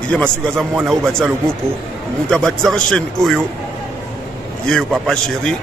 Didier Masuka aza mwana oyo batia loboko moto abatisaka chaîne oyo yeyo papa chéri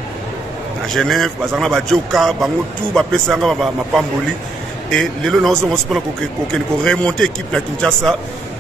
na Genève bazalaka na bajoka bango tout bapesa yanga mapamboli e lelo naozonga osi mpona kokende koremonte ekipe na Kinshasa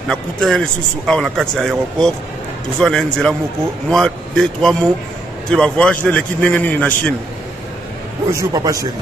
nakutana lisusu awa na kati ya aéroport tozwa na ye nzela moko mwa 2 3 mots te bavoyage nde eleki ndenge nini na chine bonjour papa chéri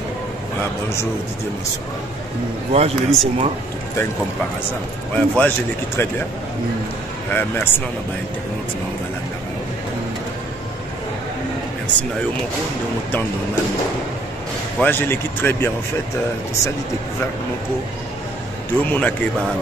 ah, bonjour didier maso hmm, voyage eleki comment Time comme par hasard. Ouais, mm. Voyage eleki très bien. Mm. Euh, merci na ba internautes na ngala. Merci na yo moko ndongo tando na yo. Voyage eleki très bien en fait euh, tosali découverte moko toyomonaka ba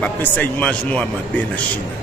bapesa image moko ya mabe na chine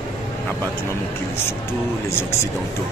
na bato na mokili surtout les occidentaux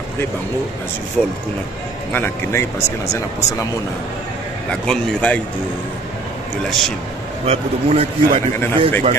après bango nazwi vol kuna ngai nakendaki parce que nazali na mposa namona la grande muraille de, de la chine nakende na pékin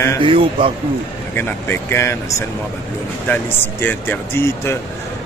nakende na pékin nasali mwa babilo natali cité interdite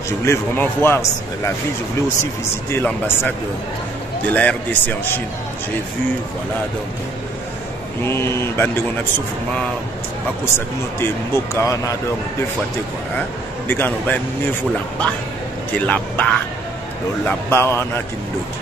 je voulais vraiment voir la vie je voulais aussi visiter l'ambassade de la rdc en chine j'ai vu voilà donc Hmm, bandeko na biso vraiment bakosa bino te mboka wana donc deux fois te kua nde kaka loba niveau laba ke laba lolaba wana kindoki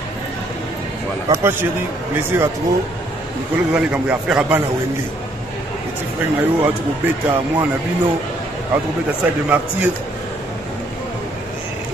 voilà papa chéri plaisir ya trop mikolo toza likambo ya affaire ya bana wenge petit frère na yo auti kobeta mwana bino auti kobeta salle de martyr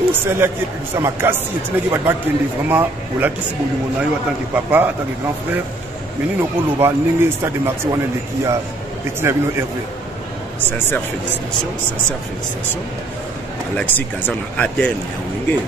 osalaki epibisa makasi etinaki bato bakende vraiment olakisi bolingo na yo atanke papa atanke grand frère mais nini okoloba ndenge stade de marti wana eleki ya petit na bino herve sincère félicitation sincère félicitation alakisi kaza na adn ya wenge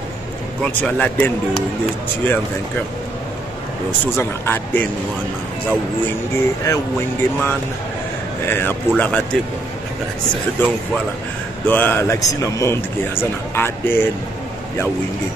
quand tu as l'adn de wenge tu es un vainqueur so oza na adn wana oza wenge un wengeman eh, apolaka te kua donc voilà donc alakisi na monde ke aza na adn ya wenge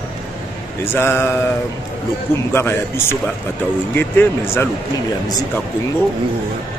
eza lokumu kaka ya biso bato ya wenge te mais eza lokumu ya mizika congo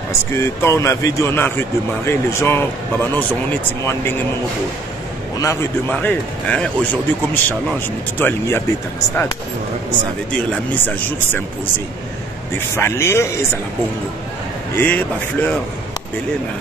parce que quand on avait dit on a redémarré les gens babana ozongo neti mwa ndenge moko boye on a redémarré hein? aujourd'hui comme challenge motu to alingi abeta na stade ça veut dire la mise à jour s'imposer de fallait ezala bongo e bafleur ebele na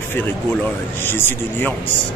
ferregola jésus de nuance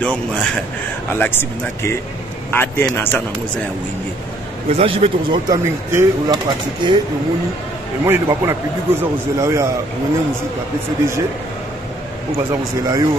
donc alakisi mpenza ke adn aza nango eza ya wenge président jibe tokozwa ota mingi te ola pratike tomoni emoni eloba mpo na publike oza kozela yo ya wenge muzika mpe cdg mpo baza kozela yo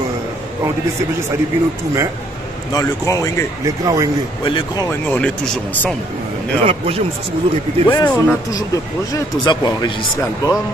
quand on dit cbg ça dit bino tout mais non le grand wenge le grand wenge ouais, le grand wenge on est toujours ensemble ouais. on est en... projet mosusu bozo répété ouais, on a toujours des projets toza koenregistre album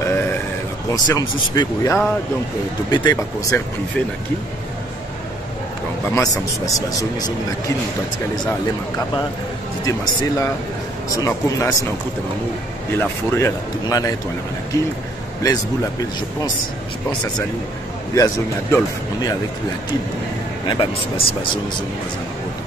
euh, concert mosusu mpe koya donc euh, tobetaki baconcert privé na kin donc bamasa mosusu basi bazongizongi na kin moto atikali eza ale makaba dide masela so nakomi na asi nakokuta bango de la forêt ya latonga na etwalaka na kin blaise boula mpe je pense je pense azali nde azongi adolphe on est avec lui ya kin naye bamisusu basi bazongizongi baza na poto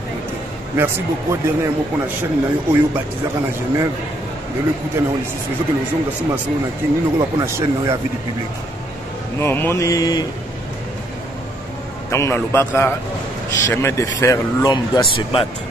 merci beaucoup dernier mot mpona chaîne na yo oyo obatizaka na genève lelo ekuta na yo lisusu ozokende kozonga suma solo na king nini okoba mpo na chaîne na yo ya vie du public non omoni ntango nalobaka chemin de fer l'homme doit se battre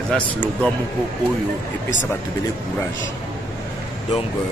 eza slogan moko oyo epesa bato ebele courage donc euh,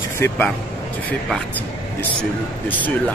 tu fais par tu fais partie de ceux de ceux là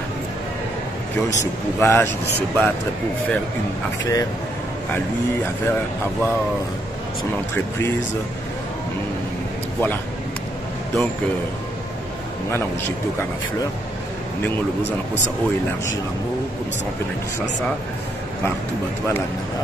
qui ont eu ce courage de se battre pour faire une affaire à lui, à faire, avoir euh, son entreprise, voilà donc euh, nga na ojete oka na fleur ndenge olobi oza na mposa oyo élargir yango komisango mpe na kisasa partout bato balandaka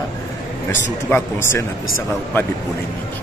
mais surtout baconseil napesaka pas de polémique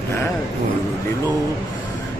lelo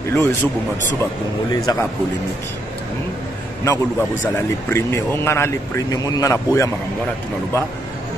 lelo ezoboma biso bacongolais eza kaka polémique hmm? nakoluka kozala le premier o ngai na le premier moni ngai naboya makambo wana tu naloba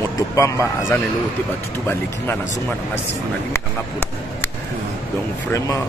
moto pamba aza na eloko te batutu baleki ngai nazonga na ngai nsima nalingi na ngai donc vraiment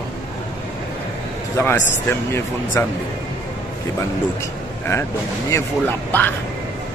toza na système mieux vaut nzambe ke bandoki donc mieux vaut là-bas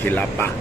ke là-bas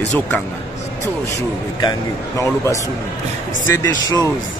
ezokanga toujours ekangi na oloba soni c'est des choses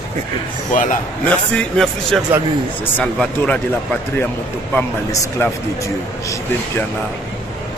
voilà merci merci chers amis c'est salvatora de la patrie à motopamba l'esclave de dieu jibin piana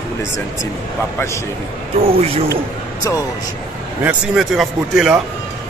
pour les intimes papa chéri toujours toujours merci maître raf là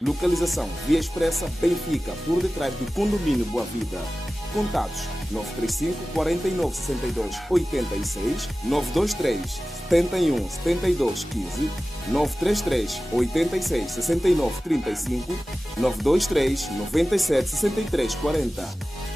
Localização Via Expressa Benfica, por detrás do condomínio Boa Vida. Contatos 935 49 62 86 923 71 72 15 933 86 69 35 923 97 63 40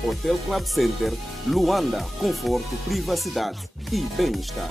Hotel Club Center Luanda Conforto, Privacidade e Bem-Estar